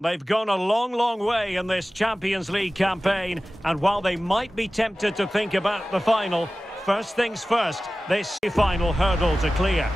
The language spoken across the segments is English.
They've gone a long, long way in this Champions League campaign, and while they might be tempted to think about the final, first things first, this final hurdle to clear.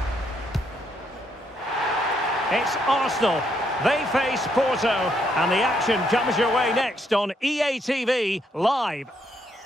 It's Arsenal. They face Porto, and the action comes your way next on EA TV Live.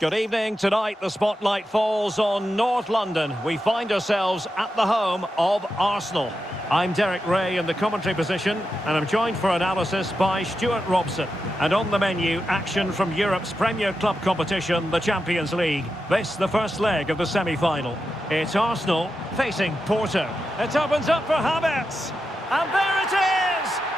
Good evening. Tonight, the spotlight falls on North London. We find ourselves at the home of Arsenal. I'm Derek Ray in the commentary position, and I'm joined for analysis by Stuart Robson. And on the menu, action from Europe's Premier Club competition, the Champions League. This, the first leg of the semi-final. It's Arsenal facing Porto. It opens up for Havertz. And there it is!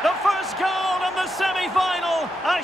The first goal in the semi-final. A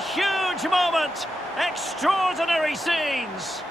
moment. Extraordinary scenes.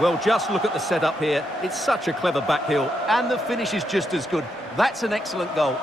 Well, just look at the setup here. It's such a clever backheel, and the finish is just as good. That's an excellent goal.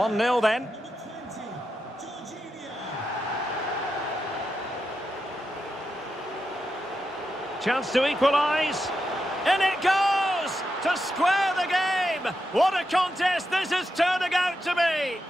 One 0 then. Chance to equalise. And it goes to square the game. What a contest this is turning out to be.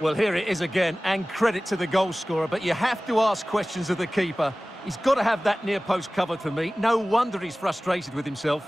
Well, here it is again, and credit to the goal scorer, but you have to ask questions of the keeper. He's got to have that near post covered for me. No wonder he's frustrated with himself.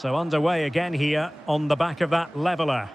So underway again here on the back of that leveller.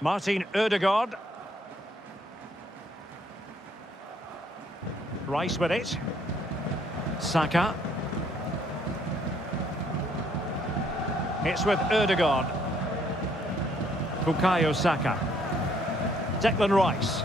Martin Odegaard. Rice with it. Saka. It's with Odegaard. Bukayo Saka. Declan Rice.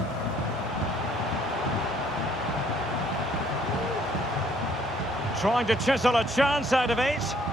Trying to chisel a chance out of it.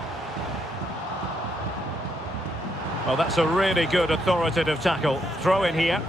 Well, that's a really good authoritative tackle. Throw in here.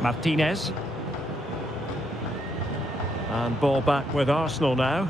Martinez. And ball back with Arsenal now.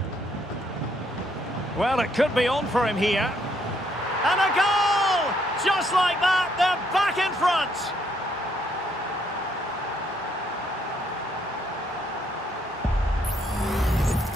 Well, it could be on for him here. And a goal! Just like that,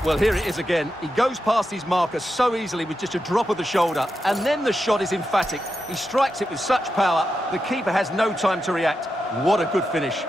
Well, here it is again. He goes past his marker so easily with just a drop of the shoulder, and then the shot is emphatic. He strikes it with such power, the keeper has no time to react. What a good finish.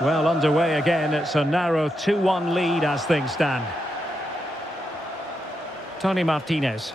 Well, underway again. It's a narrow 2-1 lead as things stand. Tony Martinez.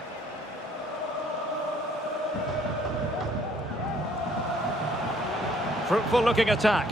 Fruitful looking attack.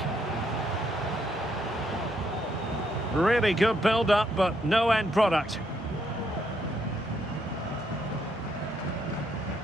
Really good build-up, but no end product.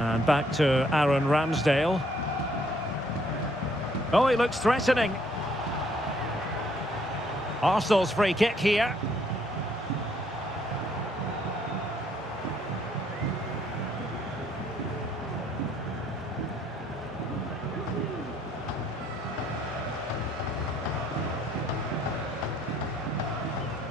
And back to Aaron Ramsdale. Oh, he looks threatening. Arsenal's free kick here.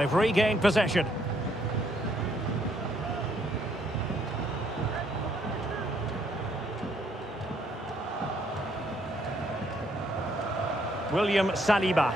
They've regained possession. William Saliba.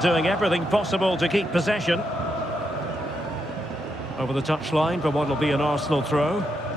Doing everything possible to keep possession. Over the touchline for what will be an Arsenal throw.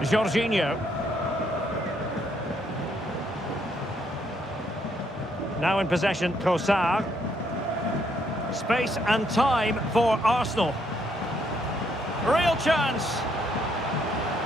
Jorginho. Now in possession, Trossard. Space and time for Arsenal. Real chance.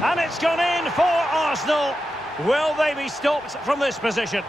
And it's gone in for Arsenal. Will they be stopped from this position?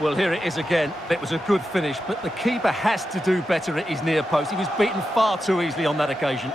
Well, here it is again. It was a good finish, but the keeper has to do better at his near post. He was beaten far too easily on that occasion.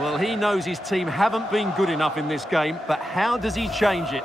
Well, he knows his team haven't been good enough in this game, but how does he change it?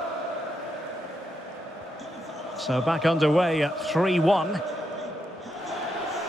So back underway at 3-1.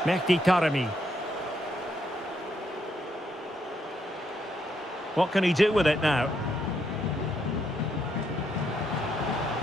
Mehdi Taremi. What can he do with it now?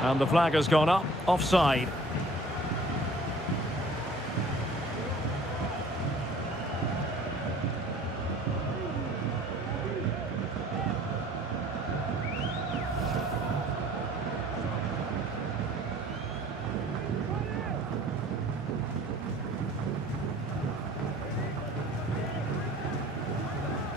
And the flag has gone up, offside.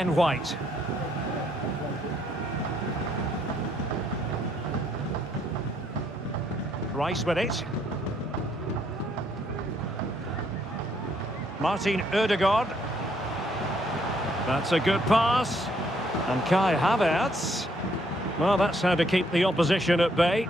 Ben White. Rice with it. Martin Odegaard. That's a good pass. And Kai Havertz. Well, that's how to keep the opposition at bay.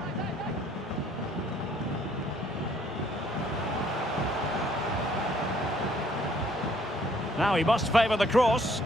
Now he must favour the cross.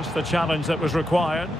Just the challenge that was required.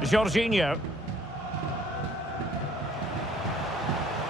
Jorginho.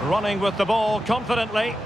Running with the ball confidently.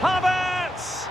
Havertz!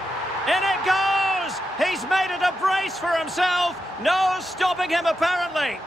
In it goes! He's made it a brace for himself. No stopping him apparently.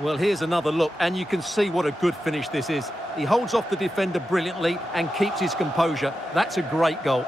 Well, here's another look, and you can see what a good finish this is. He holds off the defender brilliantly and keeps his composure. That's a great goal.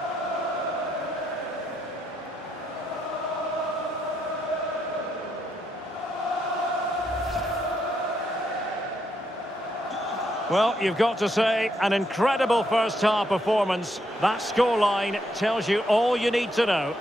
Well, you've got to say, an incredible first-half performance. That scoreline tells you all you need to know.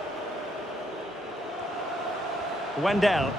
Wendell.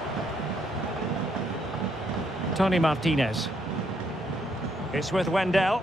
Tony Martinez. It's with Wendell.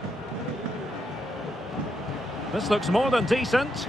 This looks more than decent.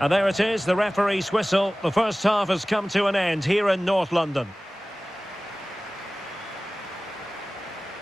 And there it is, the referee's whistle. The first half has come to an end here in North London.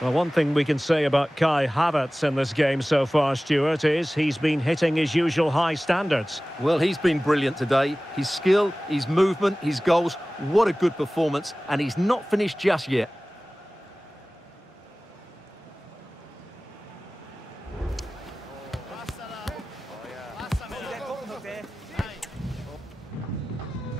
Well, one thing we can say about Kai Havertz in this game so far, Stuart, is he's been hitting his usual high standards. Well, he's been brilliant today. His skill, his movement, his goals, what a good performance. And he's not finished just yet.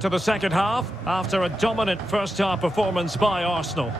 Into the second half, after a dominant first-half performance by Arsenal.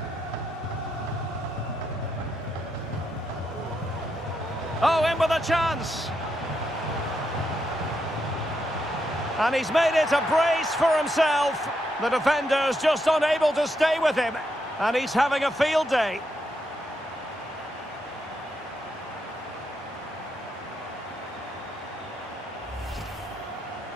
Oh, in with a chance! And he's made it a brace for himself. The defender's just unable to stay with him. And he's having a field day.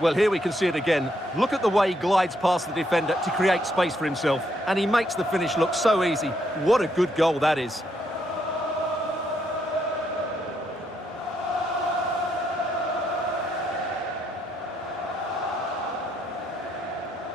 Well, here we can see it again. Look at the way he glides past the defender to create space for himself. And he makes the finish look so easy. What a good goal that is.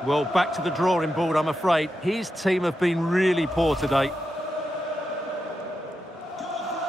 Well, back to the drawing board, I'm afraid. His team have been really poor today.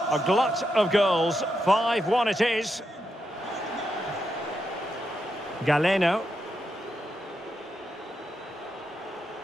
A glut of goals. 5-1 it is. Galeno.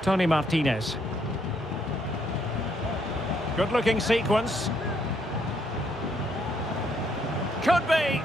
Tony Martinez. Good looking sequence. Could be.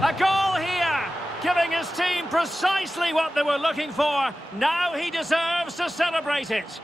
A goal here. giving his team precisely what they were looking for. Now he deserves to celebrate it.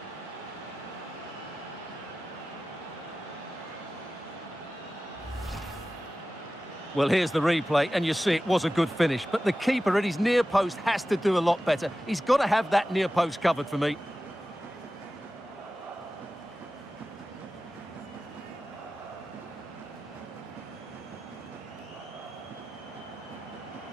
Well, here's the replay, and you see it was a good finish. But the keeper at his near post has to do a lot better. He's got to have that near post covered for me.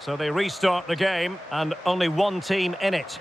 So they restart the game, and only one team in it.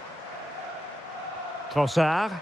Trossard.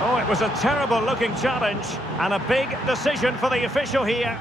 Oh, it was a terrible-looking challenge, and a big decision for the official here.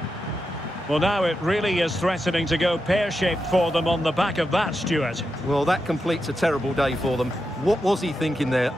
Well, now it really is threatening to go pear-shaped for them on the back of that, Stuart. Well, that completes a terrible day for them. What was he thinking there?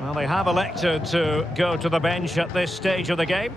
Well, they have elected to go to the bench at this stage of the game.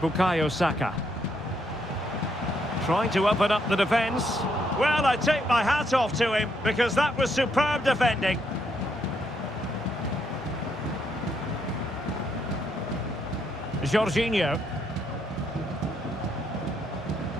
Bukayo Saka. Trying to open up the defence. Well, I take my hat off to him because that was superb defending. Jorginho.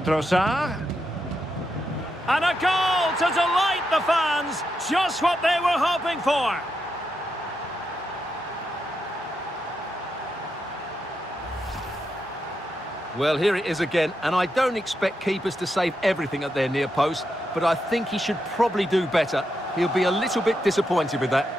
Trossard. And a goal to delight the fans. Just what they were hoping for. Well, here it is again, and I don't expect keepers to save everything at their near post, but I think he should probably do better. He'll be a little bit disappointed with that.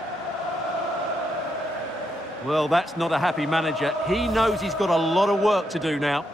Well, that's not a happy manager. He knows he's got a lot of work to do now.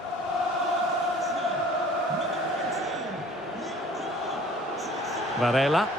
Varela.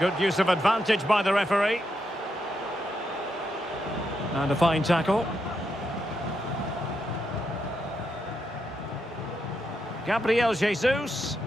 Good use of advantage by the referee. And a fine tackle. Gabriel Jesus.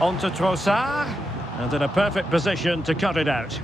On to Trossard. And in a perfect position to cut it out.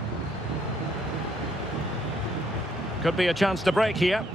Could be a chance to break here.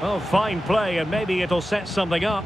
Oh, fine play, and maybe it'll set something up.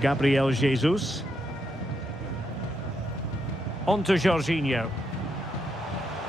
Gabriel Jesus. On to Jorginho.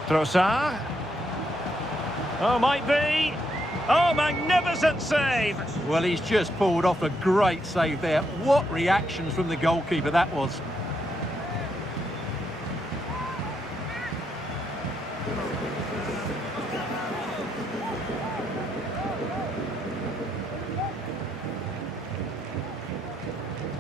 Trossard. Oh, might be. Oh, magnificent save. Well, he's just pulled off a great save there. What reactions from the goalkeeper that was.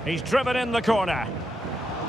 He's driven in the corner.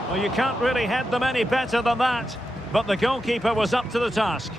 Well, you can't really head them any better than that. But the goalkeeper was up to the task.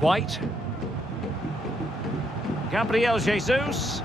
White. Gabriel Jesus.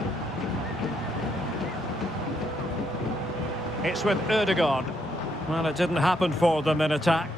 It's with Erdogan. Well, it didn't happen for them in attack.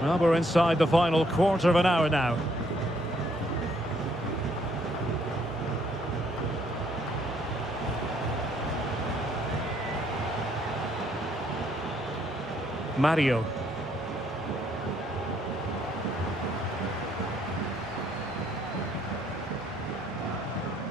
Well, we're inside the final quarter of an hour now. Mario.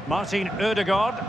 Martin Ødegaard.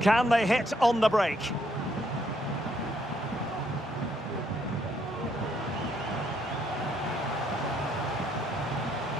Can they hit on the break?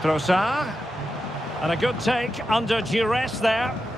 Trossard. And a good take under duress there.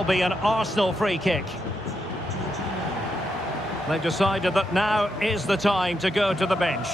will be an Arsenal free kick. They've decided that now is the time to go to the bench.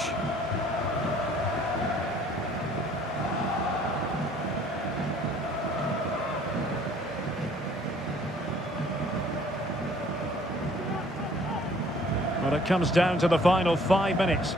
But it comes down to the final five minutes.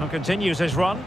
And continues his run.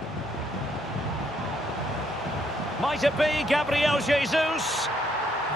Might it be Gabriel Jesus?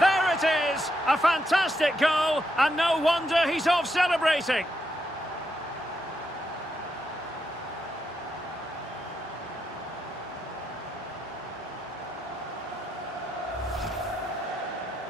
There it is! A fantastic goal, and no wonder he's off celebrating.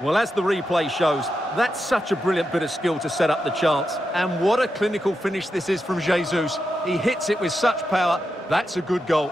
Well, as the replay shows, that's such a brilliant bit of skill to set up the chance. And what a clinical finish this is from Jesus. He hits it with such power. That's a good goal.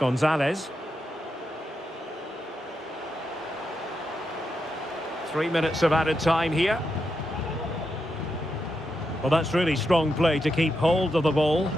Gonzalez. Three minutes of added time here. Well, that's really strong play to keep hold of the ball.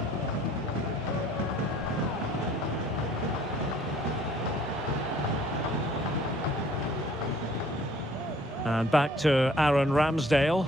And back to Aaron Ramsdale.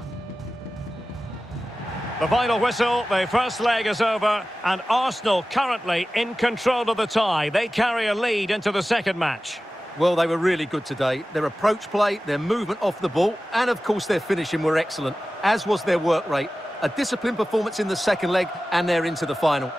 The final whistle, the first leg is over, and Arsenal currently in control of the tie. They carry a lead into the second match. Well, they were really good today. Their approach play, their movement off the ball, and of course their finishing were excellent, as was their work rate. A disciplined performance in the second leg, and they're into the final.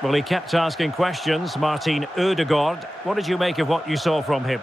Well, he kept asking questions, Martin Odegaard. What did you make of what you saw from him?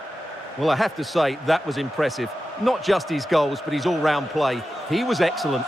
Well, I have to say, that was impressive. Not just his goals, but his all-round play. He was excellent.